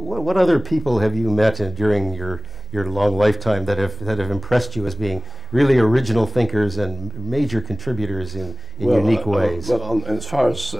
What, what other people have you met in, during your your long lifetime that have that have impressed you as being really original thinkers and major contributors in, in well, unique uh, ways? well, on, as far as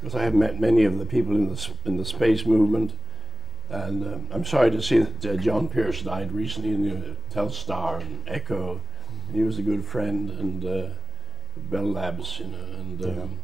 because I have met many of the people in the in the space movement, and um, I'm sorry to see that uh, John Pierce died recently in the Telstar and Echo. He was a good friend and uh, Bell Labs, you know, and. Um,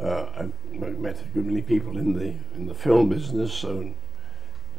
uh, I've met a good many people in the in the film business, so,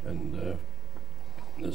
and uh,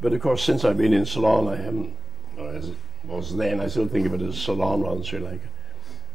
but of course, since I've been in Ceylon, I haven't, as it was then, I still think of it as Ceylon rather than Sri Lanka.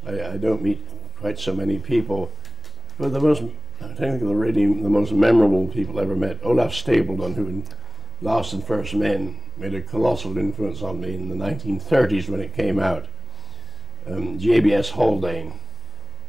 I, I don't meet quite so many people, but the most, I think the really the most memorable people I ever met, Olaf Stapledon, who in Last and First Men made a colossal influence on me in the 1930s when it came out. Um, JBS Haldane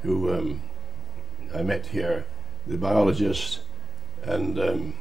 who um, I met here, the biologist, and um,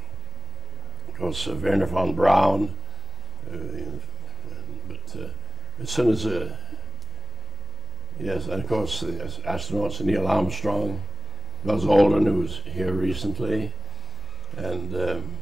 of course uh, Wernher von Braun. Uh, but uh, as soon as, yes, and of course the astronauts Neil Armstrong, Buzz Aldrin, who was here recently, and um,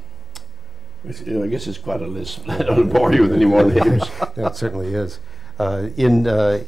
I guess it's quite a list. I don't bore you with any more names. yeah, it certainly is. Uh, in uh,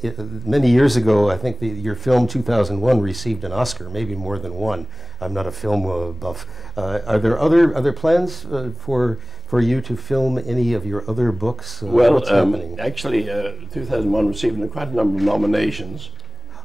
many years ago, I think the, your film 2001 received an Oscar, maybe more than one. I'm not a film uh, buff. Uh, are there other other plans uh, for for you to film any of your other books? well, um, actually, 2001 received quite a number of nominations,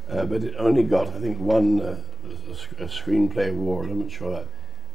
but it only got, I think, one a screenplay award. I'm not sure that.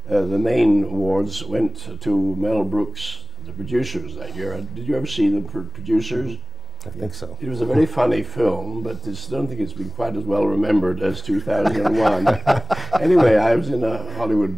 the main awards went to Mel Brooks, the producers that year. Did you ever see the pr producers? I think so. It was a very funny film, but I don't think it's been quite as well remembered as 2001. anyway, I was in a Hollywood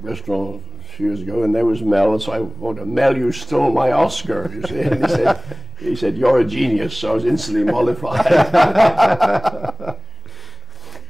restaurant a few years ago, and there was Mel, and so I thought, Mel, you stole my Oscar, you see. And he said, he said, you're a genius, so I was instantly mollified.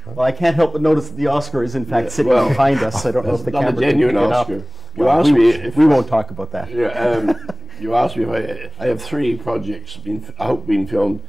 well, I can't help but notice that the Oscar is in fact yeah, sitting well, behind us. I don't know if the not camera a genuine Oscar. You well, asked we, me if we won't talk about that. Yeah, um, you asked me if I, I have three projects, been, I hope being filmed.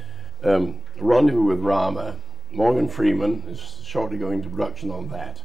Um, Rendezvous with Rama, Morgan Freeman is shortly going to production on that.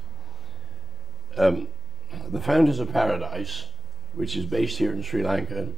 Um, the Fountains of Paradise, which is based here in Sri Lanka,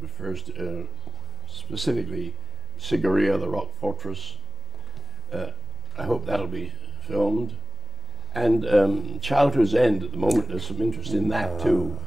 refers to, uh, specifically Sigiriya, the rock fortress. Uh, I hope that'll be filmed. And um, Childhood's End, at the moment, there's some interest in that too.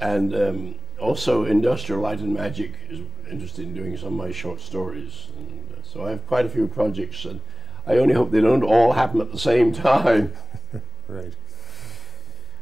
And um, also Industrial Light and Magic is interested in doing some of my short stories. And uh, so I have quite a few projects, and I only hope they don't all happen at the same time. right.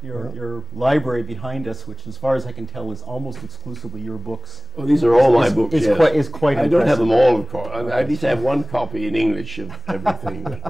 Your, your library behind us, which as far as I can tell is almost exclusively your books. Oh, these are all my books, is yes. Quite, is quite I impressive. don't have them all, of course. I, I at least have one copy in English of everything.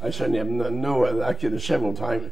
I certainly have no, no, actually there's several times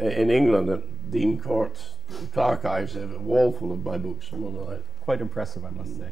uh, in England at Dean Court Clark Ives have a wall full of my books and all that. Quite impressive, I must say.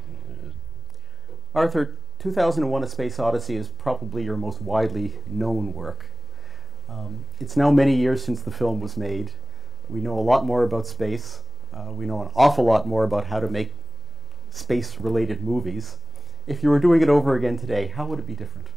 Arthur, 2001 A Space Odyssey is probably your most widely known work. Um, it's now many years since the film was made. We know a lot more about space. Uh, we know an awful lot more about how to make space-related movies. If you were doing it over again today, how would it be different?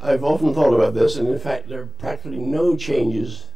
I've often thought about this, and in fact, there are practically no changes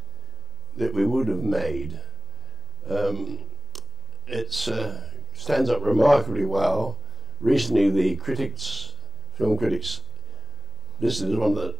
that we would have made. Um, it uh, stands up remarkably well. Recently, the critics, film critics, listed as one of the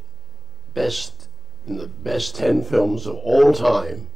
best in the best ten films of all time.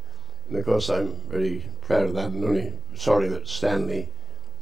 And of course, I'm very proud of that, and only sorry that Stanley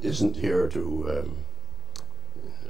isn't here to um,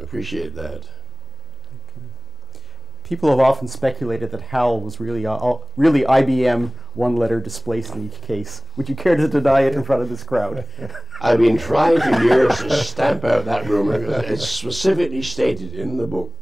appreciate that people have often speculated that HAL was really uh, really IBM one letter displaced in each case. Would you care to deny it in front of this crowd? I've been trying for years to stamp out that rumor because it's specifically stated in the book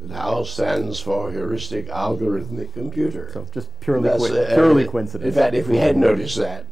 that HAL stands for Heuristic Algorithmic Computer. So just purely, uh, purely coincidence. In fact, if we had noticed that,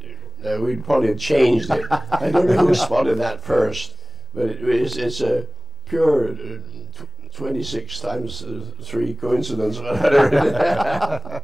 uh, we'd probably have changed it. I don't know who spotted that first, but it, it's, it's a pure uh, 26 times uh, 3 coincidence.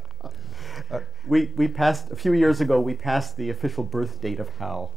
we, we passed, a few years ago, we passed the official birth date of Hal.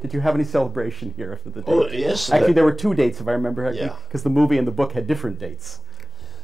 Did you have any celebration here for the date? Oh, yes. Actually, there were two dates, if I remember because yeah. the movie and the book had different dates.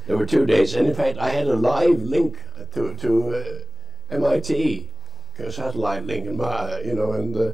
There were two dates, and in fact, I had a live link to, to uh, MIT a satellite link, and my, you know, and uh,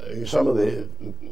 uh, some of the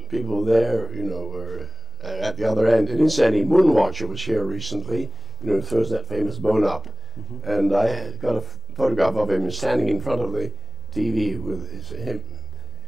people there, you know, were at the other end. And incidentally, Moonwatcher was here recently, you know, throws that famous bone up. Mm-hmm. And I got a photograph of him standing in front of the TV with his, him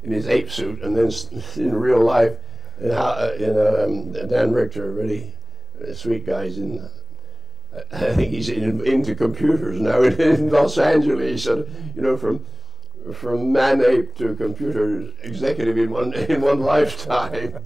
in his ape suit, and then in real life, uh, in, um, Dan Richter, really sweet guy, he's in I think he's in, into computers now in, in Los Angeles. You know, from from man ape to computer executive in one in one lifetime.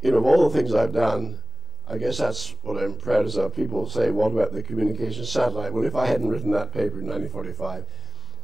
You know, of all the things I've done, I guess that's what I'm proud of. People say, "What about the communication satellite?" Well, if I hadn't written that paper in 1945,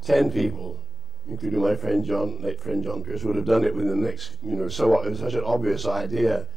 ten people, including my friend John, late friend John Pierce, would have done it within the next. You know, so it was such an obvious idea.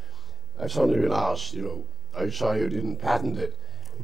I've suddenly been asked, you know, I saw you didn't patent it.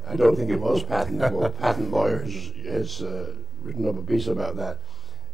I don't think it was patentable. Patent lawyer has, has uh, written up a piece about that,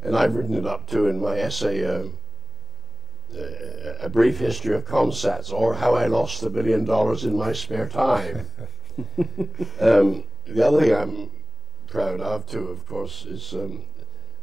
and I've written it up too in my essay, uh, A Brief History of ComSats, or How I Lost a Billion Dollars in My Spare Time. um, the other thing I'm proud of too, of course, is um,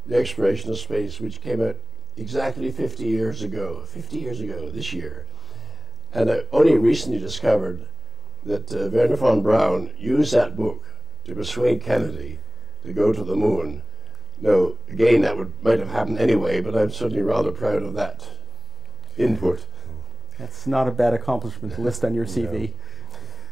the exploration of space, which came out exactly 50 years ago, 50 years ago this year. And I only recently discovered that uh, Wernher von Braun used that book to persuade Kennedy to go to the moon. Now, again, that would, might have happened anyway, but I'm certainly rather proud of that input. That's not a bad accomplishment to list on your CV.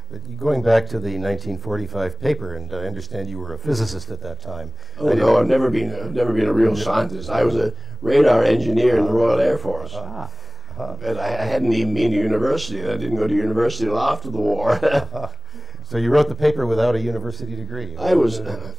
But going back to the 1945 paper, and I understand you were a physicist at that time. Oh no, I've never been. I've never been a real scientist. I was a radar engineer in the Royal Air Force. Ah. But I, I, hadn't even been to university. I didn't go to university until after the war. so you wrote the paper without a university degree? I was uh,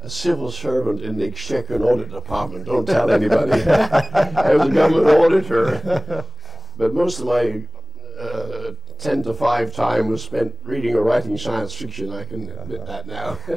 a civil servant in the Exchequer and Audit Department. Don't tell anybody. I was a government auditor. But most of my uh, 10 to 5 time was spent reading or writing science fiction. I can admit that now.